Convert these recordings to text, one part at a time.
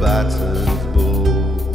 Bat and Ball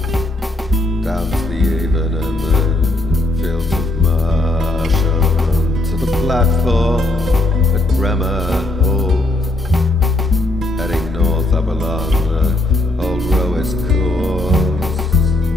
to the Avon and the fields of Marsham To the platform at Breamore Halt Heading north up along the old Rowers course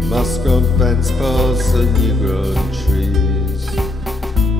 Muskrat fence posts and new grown trees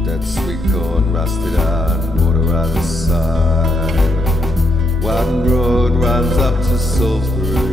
Dead sweet corn rusted out and water the side Wadden Road runs up to Salisbury.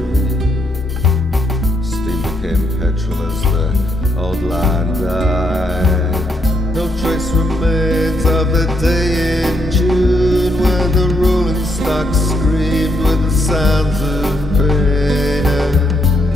No trace remains of the day in June when the rolling stock screamed with the sounds of pain.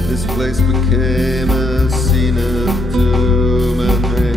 This place became a scene of doom and they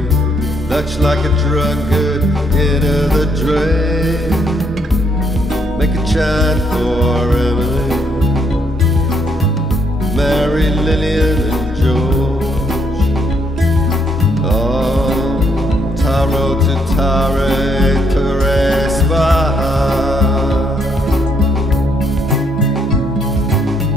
lurched like a drunkard into the drain. Make a chant Tare, Ture Svaha.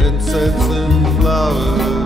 Incense and flowers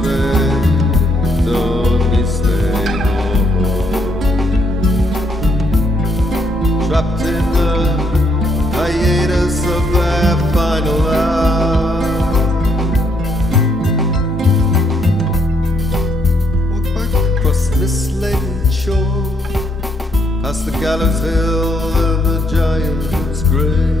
past the gallows hill and the giant's grave.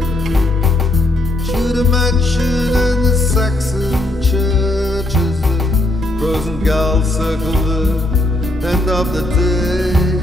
Tudor mansion and the Saxon church as the crows and gulls circle the end of the day.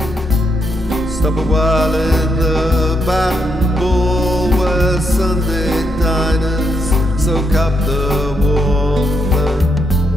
Stop a while in the Bat and Ball where Sunday diners soak up the warmth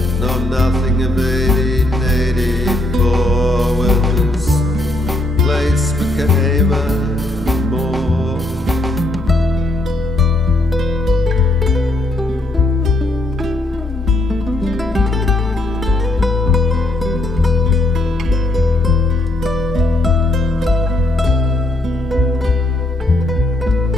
and know nothing of age.